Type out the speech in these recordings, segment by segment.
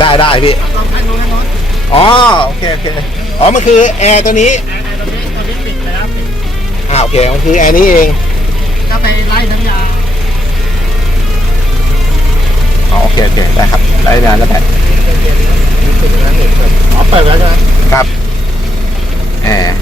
ได้ได้พี่ลองทางโน้นทางโน้นอ๋อโอเคโอเคอ๋อมันคือแอร์ตัวนี้แอร์แอร์ตัวนี้ตัวนี้ปิดไปแล้วปิดอ่าโอเคมันคือแอร์นี้เองก็ไปไล่น้ำยาอ๋อโอเคโอเคได้ครับได้งานแล้วแต่ปิดแล้วปิดอ๋อเปิดแล้วใช่ไหมครับแอร์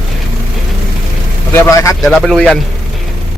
เรียบร้อยครับเดี๋ยวเราไปลุยกัน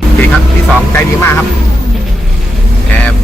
โอเคครับที่สองใจดีมากครับแอร์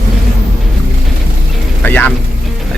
พยายาม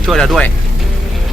ช่วยเราด้วย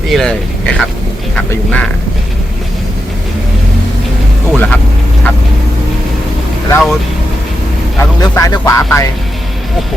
นี่เลยแกครับขับไปอยู่หน้านู่นแหละครับ ครับ เรา เราต้องเลี้ยวซ้ายเลี้ยวขวาไป โอ้โห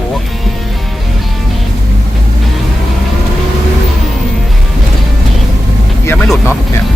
เกียร์ไม่หลุดเนาะเนี่ย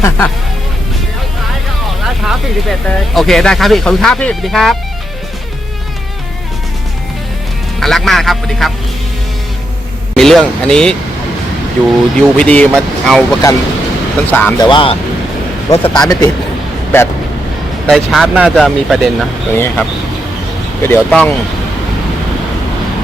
แล้วซ้า ก็ออกลาดพร้าว41เลยโอเคได้ครับพี่ขอบคุณครับพี่สวัสดีครับน่ารักมากครับสวัสดีครับ มีเรื่องอันนี้อยู่ยูพีดีมาเอาประกันชั้นสามแต่ว่ารถสตาร์ทไม่ติดแบตไดชาร์จน่าจะมีประเด็นนะตรงนี้ครับ ก็เดี๋ยวต้อง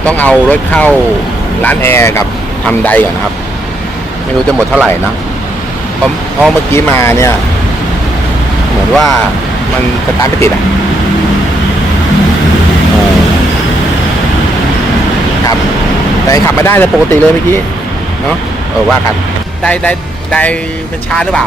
ต้องเอารถเข้าร้านแอร์กับทำไดก่อนนะครับ ไม่รู้จะหมดเท่าไหร่นะเพราะเพราะเมื่อกี้มาเนี่ยเหมื อนว่ามันสตาร์ทไม่ติดอะครับ แต่ขับมาได้เลยปกติเลยเมื่อกี้ เนาะเออว่ากัน ได้ได้ได้เป็นชาหรือเปล่า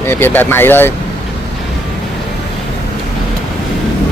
เนี่ยเปลี่ยนแบบใหม่เลย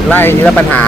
ไล่ทีละปัญหา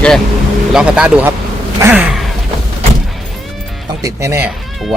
โอเค ลองสตาร์ทดูครับ ต้องติดแน่ๆชัว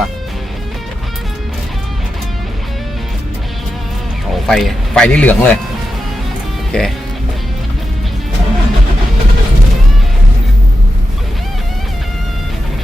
โอ้ไฟ ไฟนี่เหลืองเลย โอเค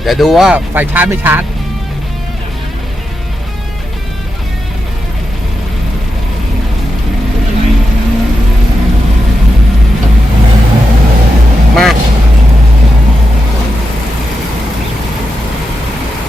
เดี๋ยวดูว่าไฟชาร์จไม่ชาร์จ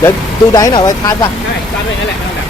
เดี๋ยวดูได้หน่อยไว่าชาร์จป่ะใช่ตามด้วยนั่นแหละไม่ต้องดับ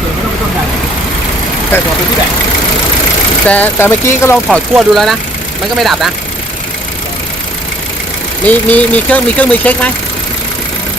เดี๋ยวไม่ต้องไม่ต้องดับแต่ตัวเป็นที่แบบแต่แต่เมื่อกี้ก็ลองถอดขั้วดูแล้วนะ มันก็ไม่ดับนะ มีมีมีเครื่องมีเครื่องมือเช็คไหม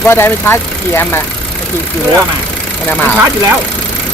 ว่าได้มันชาร์จกี่แอมป์อะกี่กี่โวไม่ลต์มาไม่ได้มันชาร์จอยู่แล้ว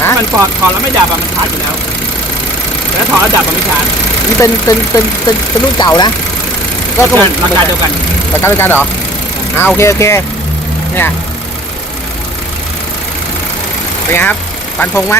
ฮะมันถอดถอดแล้วไม่ดับอะมันชาร์จอยู่แล้วแต่ถ้าถอดแล้วดับมันไม่ชาร์จนี่เป็นเป็นเป็นเป็นเป็นรุ่นเก่านะ ก็เหมือนราคาเดียวกันราคาเดียวกันเหรอ อ่าโอเคโอเคเนี่ยเป็นไงครับฟันธงไหม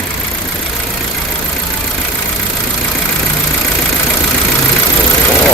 โอ้โห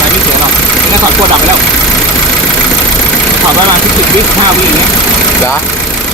มันไม่เสียหรอกงั้นถอดขั้วดับไปแล้วถอดไว้ประมาณสิบสิบวิห้าวิอย่างเงี้ยเหรอ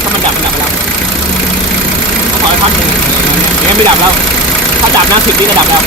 ถ้ามันดับมันดับไปแล้วถ้าถอดไปพักหนึ่งอย่างเงี้ยไม่ดับแล้ว ถ้าดับนะสิบวิก็ดับแล้ว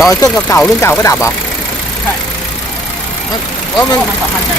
ตอนเครื่องเก่าๆรุ่นเก่าก็ดับเหรอใช่ เพราะเพมันราะมันสัมพันธ์กัน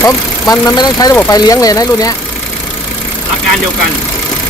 เพราะมันมันไม่ต้องใช้ระบบไฟเลี้ยงเลยนะรุ่นเนี้ยหลักการเดียวกัน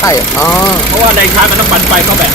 ใช่อ๋อเพราะว่าไดชาร์จมันต้องปั่นไฟเข้าแบบ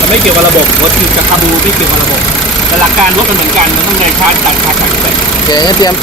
มันไม่เกี่ยวกับระบบรถที่กับคาบูไม่เกี่ยวกับระบบ แต่หลักการรถมันเหมือนกัน มันต้องไดชาร์จตัดชาร์จตัดเข้าไปโอเคงั้นเตรียม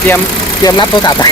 เตรียม เตรียมรับโทรศัพท์ไป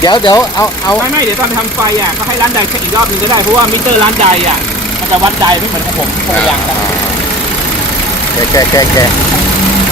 เดี๋ยวเดี๋ยวเอาเอา ไม่ไม่เดี๋ยวตอนทำไฟอะก็ให้ร้านใดเช็คอีกรอบหนึงก็ได้ เพราะว่ามิเตอร์ร้านใดอะมันจะวัดใดไม่เหมือนของผมคนละอย่างกัน แกแกแกแก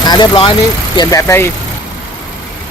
อ่าเรียบร้อยนี่เปลี่ยนแบบไป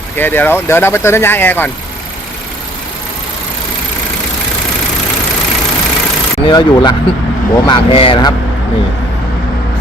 โอเคเดี๋ยวเราเดี๋ยวเราไปเติมน้ำยาแอร์ก่อน นี่เราอยู่ร้านหัวหมากแอร์นะครับ นี่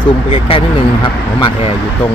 ซูมไปใกล้ๆนิดนึงครับหัวหมากแอร์อยู่ตรง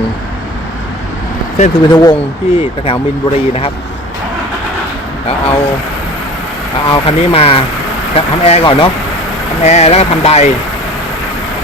เส้นสุวินทวงศ์ที่แถวมินบุรีนะครับแล้วเอาเราเอาคันนี้มาทำแอร์ก่อนเนาะทำแอร์แล้วก็ทำได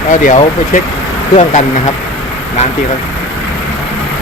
แล้วเดี๋ยวไปเช็ค เครื่องกันนะครับร้านตีเขา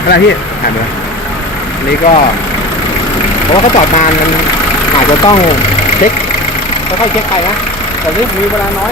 อะไรพี่ถ่ายไปเลยอันนี้ก็ เพราะว่าเขาจอดนานมันอาจจะต้องเช็คค่อยๆเช็คไปนะแต่นี่มีเวลาน้อย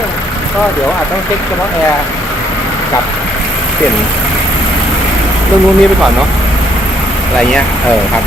ก็เดี๋ยวอาจต้องเช็คเฉพาะแอร์กับเปลี่ยนเรื่องนู้นนี้ไปก่อนเนาะอะไรเงี้ย เออครับ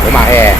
ผมมาแอร์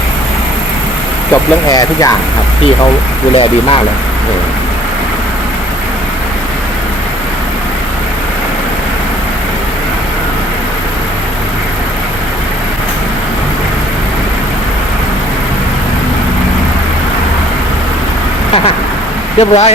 จบเรื่องแอร์ทุกอย่างครับที่เขาดูแลดีมากเลยเออเรียบร้อย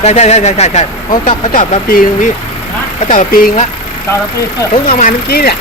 ใช่ใช่ใช่ใช่ใช่ใช่เขาจอดเขาจอดมาปีนึงพี่ฮะเขาจอดมาปีนึงละจอดแล้วพี่เพิ่งประมาณเมื่อกี้เนี่ย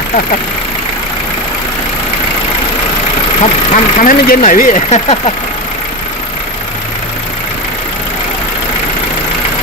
ทำทำทำให้มันเย็นหน่อยพี่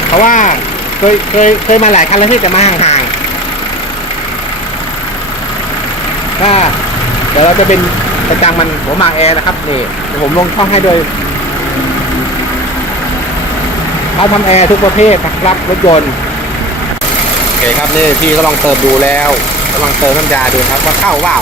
เพราะว่าเคยเคยเคยมาหลายคันแล้วพี่แต่มาห่างๆก็เดี๋ยวเราจะเป็นประจังมันหัวหมากแอร์นะครับนี่เดี๋ยวผมลงช่องให้โดยเขาทำแอร์ทุกประเภทนะครับรถยนต์โอเคครับนี่พี่ก็ลองเติมดูแล้วกำลังเติมน้ำยาดูครับว่าเข้าเปล่า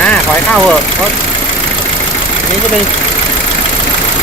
อ่าขอให้เข้าเถอะเพราะอันนี้ก็เป็น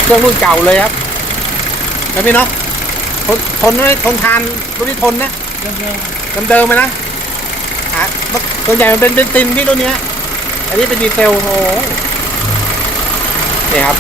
เครื่องรุ่นเก่าเลยครับ แล้วพี่เนาะทนทนไหมทนทานรุ่นนี้ทนนะเรื่องเดิมๆมนะอะส่วนใหญ่มันเป็นเบนซินพี่รุ่นเนี้ย อันนี้เป็นดีเซลโอ้โหนี่ครับ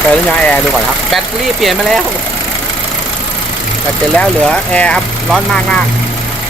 เติมน้ำยาแอร์ดูก่อนครับ แบตเตอรี่เปลี่ยนมาแล้วแต่เสร็จแล้วเหลือแอร์ครับร้อนมากมาก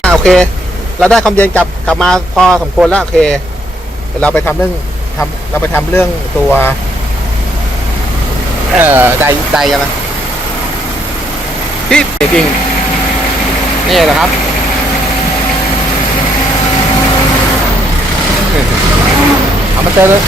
อ่าโอเค เราได้ความเย็นกลับกลับมาพอสมควรแล้วโอเค เราไปทำเรื่องทำเราไปทำเรื่องตัว เอ่อไดไดกันนะพี่จริงนี่แหละครับเอามาเติมเลย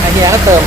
ไอเฮียก็เติม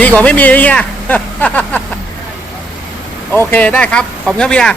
ดีกว่าไม่มีไอเฮียโอเคได้ครับ ขอบคุณครับพี่อา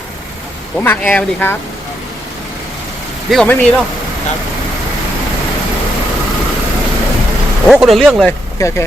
ผมหมักแอร์สวัสดีครับ ดีกว่าไม่มีเนาะ ครับ โอ้คนละเรื่องเลย โอเคโอเค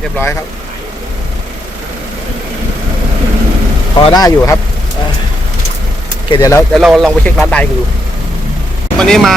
เรียบร้อยครับ พอได้อยู่ครับเอ่อโอเคเดี๋ยวเราเดี๋ยวเราลองไปเช็คร้านใดกันดูวันนี้มา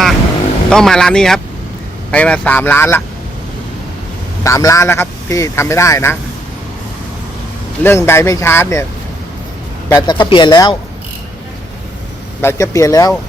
ต้องมาร้านนี้ครับ ไปมาสามร้านละสามร้านแล้วครับ ที่ทำไม่ได้นะ เรื่องใดไม่ชาร์จเนี่ย แบตก็เปลี่ยนแล้ว แบตก็เปลี่ยนแล้วส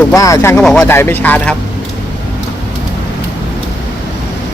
รุปว่าช่างเขาบอกว่าใดไม่ชาร์จนะครับ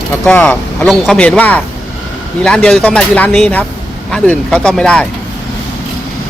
แล้วก็ลงความเห็นว่า มีร้านเดียวที่ซ่อมได้คือร้านนี้นะครับ ร้านอื่นเขาซ่อมไม่ได้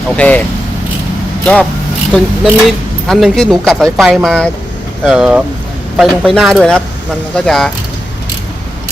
โอเค ก็ส่วนมันมีอันหนึ่งที่หนูกัดสายไฟมา เอ่อไฟลงไฟหน้าด้วยนะครับ มันก็จะ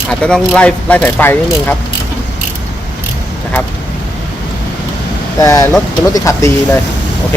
อาจจะต้องไล่ไล่สายไฟนิดนึงครับ นะครับ แต่รถเป็นรถที่ขับดีเลย โอเค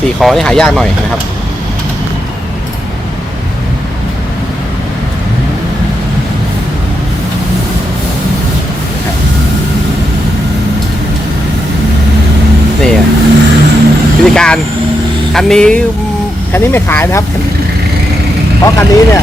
สี่คอนี่หายากหน่อยนะครับ นี่อะวิธี การคันนี้คันนี้ไม่ขายนะครับ เพราะคันนี้เนี่ย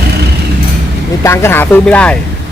มีตังค์ก็หาซื้อไม่ได้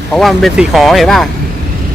เพราะว่ามันเป็นสี่ขอเห็นป่ะ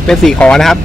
เป็นสี่ขอนะครับ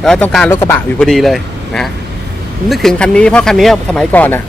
แล้วต้องการรถกระบะอยู่พอดีเลยนะฮะนึกถึงคันนี้เพราะคันนี้สมัยก่อนน่ะ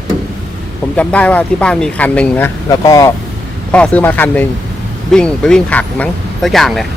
ผมจำได้ว่าที่บ้านมีคันหนึ่งนะแล้วก็พ่อซื้อมาคันหนึ่งวิ่งไปวิ่งผักมั้งสักอย่างเนี่ย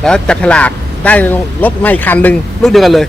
แล้วจับฉลากได้รถมาอีกคันหนึ่งรุ่นเดียวกันเลย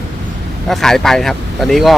ก็ขายไปครับ ตอนนี้ก็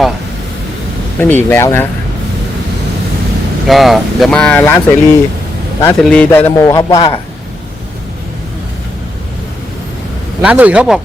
ไม่มีอีกแล้วนะ ก็เดี๋ยวมาร้านเสรี ร้านเสรีไดนาโมครับว่า ร้านอื่นเขาบอก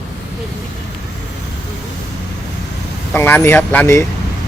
ต้องร้านนี้ครับ ร้านนี้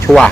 ชัวร์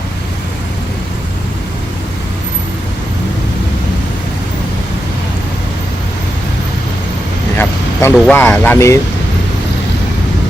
นี่ครับ ต้องดูว่าร้านนี้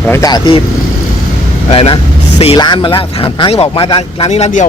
หลังจากที่อะไรนะ สี่ล้านมาแล้วสามล้านก็บอกมาร้านร้านนี้ร้านเดียว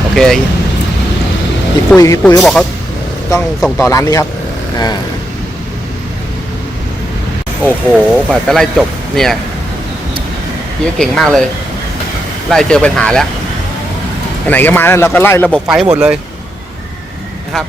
โอเคพี่ปุ้ยพี่ปุ้ยเขาบอกเขาต้องส่งต่อร้านนี้ครับ อ่า โอ้โหกว่าจะไล่จบเนี่ยพี่ก็เก่งมากเลย ไล่เจอปัญหาแล้วไหนก็มาแล้วเราก็ไล่ระบบไฟให้หมดเลยนะครับ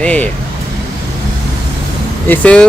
นี่นี่ซื้อ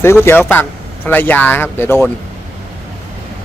ซื้อก๋วยเตี๋ยวฝากภรรยาครับ เดี๋ยวโดน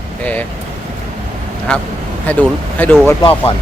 โอเคนะครับ ให้ดูให้ดูรอบๆก่อน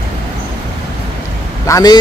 ร้านนี้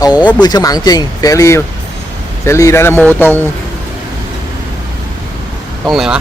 โอ้มือฉมังจริง เสรีเสรีไดนาโมตรง ตรงไหนวะ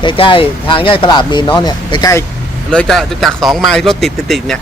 ใกล้ๆ ทางแยกตลาดมีนเนาะเนี่ย ใกล้ๆ เลยจะจะจากสองมารถติดติดๆเนี่ย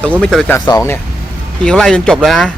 ตรงนู้นไม่จะไปจากสองเนี่ย พี่เขาไล่จนจบแล้วนะ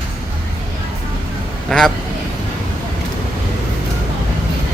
นะครับ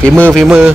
ฝีมือฝีมือ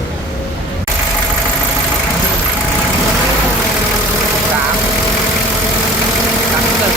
สามสามหนึ่ง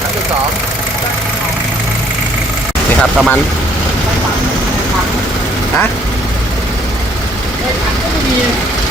สามจุดสองนี่ครับประมาณฮะ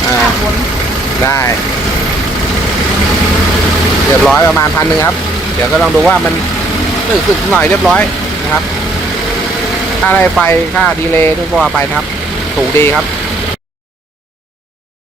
อ่าได้ เรียบร้อยประมาณพันหนึ่งครับ เดี๋ยวก็ลองดูว่ามันตึกสึกหน่อยเรียบร้อยนะครับค่าไรไฟค่าดีเลย์ทุกว่าไปนะครับถูกดีครับ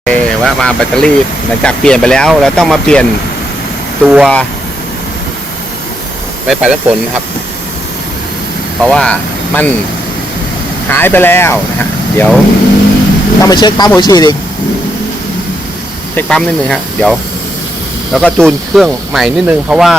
เอว่ามาแบตเตอรี่หลังจากเปลี่ยนไปแล้วแล้วต้องมาเปลี่ยนตัวไม้ปัดน้ำฝนครับ เพราะว่ามันหายไปแล้วนะฮะเดี๋ยวต้องไปเช็คปั๊มหัวฉีดอีกเช็คปั๊มนิดนึงฮะเดี๋ยว แล้วก็จูนเครื่องใหม่นิดนึง เพราะว่า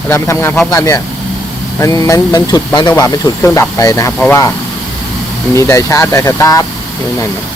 เวลามันทำงานพร้อมกันเนี่ย มันมันมันฉุดบางจังหวะมันฉุดเครื่องดับไปนะครับ เพราะว่ามันมีไดชาร์จไดสตาร์ทนี่นั่นนะ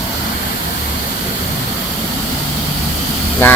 หน้า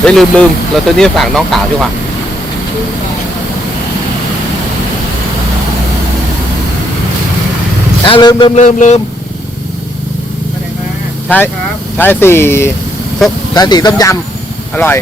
เฮ้ยลืมลืมเราตัวนี้ฝากน้องสาวดีกว่าอะลืมลืมลืมลืม ใช่ใช่สี่ส้มใช่สี่ต้มยำอร่อย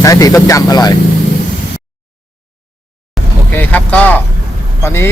ใช้สีต้มยำอร่อย โอเคครับก็ตอนนี้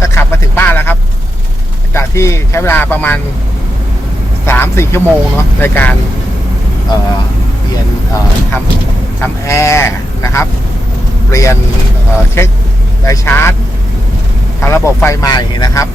จะขับมาถึงบ้านแล้วครับ จากที่ใช้เวลาประมาณสามสี่ชั่วโมงเนาะในการ เอ่อเปลี่ยนเอ่อทำทำแอร์นะครับ เปลี่ยนเอ่อเช็คไดชาร์จ ทำระบบไฟใหม่นะครับ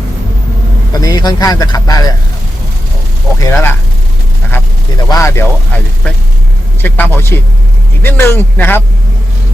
ตอนนี้ค่อนข้างจะขับได้เลยโอเคแล้วล่ะนะครับเพียงแต่ว่าเดี๋ยวไอาจจะเช็คเช็คปั๊มหัวฉีดอีกนิดนึงนะครับ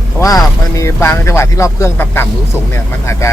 เพราะว่ามันมีบางจังหวะที่รอบเครื่องต่ำๆหรือสูงเนี่ยมันอาจจะ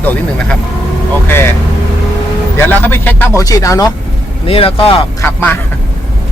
โดดนิดนึงนะครับ โอเค เดี๋ยวเราเข้าไปเช็คปั๊มหัวฉีดเอาเนาะนี่แล้วก็ขับมา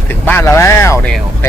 ถึงบ้านเราแล้วเนี่ยโอเค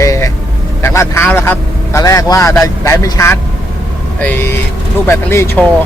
จากลาดพร้าแล้วครับตอนแรกว่าได้ได้ไม่ชาร์จไอ้ลูกแบตเตอรี่โชว์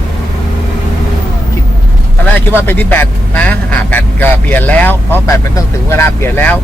อนแรกคิดว่าเป็นที่แบตนะ อ่าแบตก็เปลี่ยนแล้ว เพราะแบตมันต้องถึงเวลาเปลี่ยนแล้ว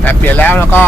แบตเปลี่ยนแล้วแล้วก็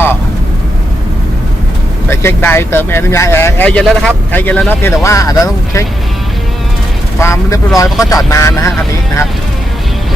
ไปเช็คไดเติมแอร์แอร์แอร์เย็นแล้วนะครับแอร์เย็นแล้วนะเพียงแต่ว่าอาจจะต้องเช็คความเรียบร้อยเพราะก็จอดนานนะฮะคันนี้นะครับ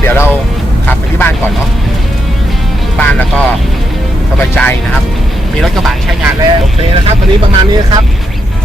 เดี๋ยวเราขับไปที่บ้านก่อนเนาะที่บ้านแล้วก็สบายใจนะครับ มีรถกระบะใช้งานแล้วโอเคนะครับวันนี้ประมาณนี้นะครับ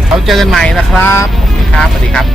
เขาเจอกันใหม่นะครับขอบคุณครับสวัสดีครับ